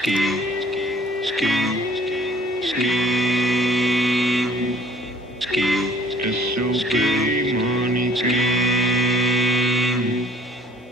ski, ski, ski, ski, ski, money, ski,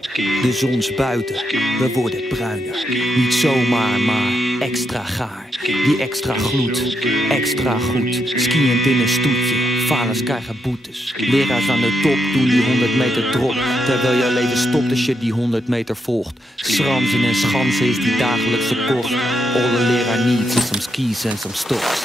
ski. De zon buiten, we worden bruiner. Niet zomaar, maar extra gaar. Die extra gloed, extra goed. Skiënd in een stoetje, vaders krijgen boetes. Leraars aan de top doen die 100 meter drop. Terwijl jouw leven stopt als je die 100 meter volgt. Schransen en schansen is die dagelijkse kost. Alle leraar needs is some skis en some stocks.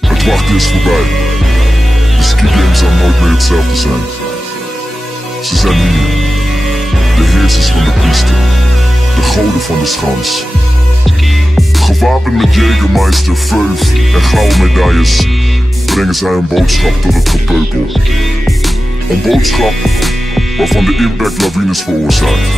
Het wachten is voorbij. De ski games zal nooit meer hetzelfde zijn. Ze zijn hier. De van de goden van de schans. Gewapend met Jägermeister, Veuf en gouden medailles brengen zij een boodschap tot het gepeupel. Een boodschap waarvan de impact lawines veroorzaakt.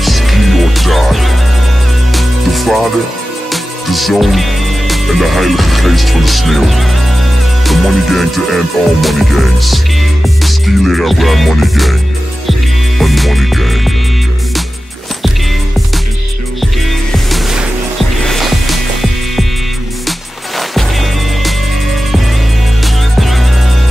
Ski or die. De Vader, de Zoon en de Heilige Geest van de sneeuw. The Money Gang to end all money gangs. Ski leraar bij Money.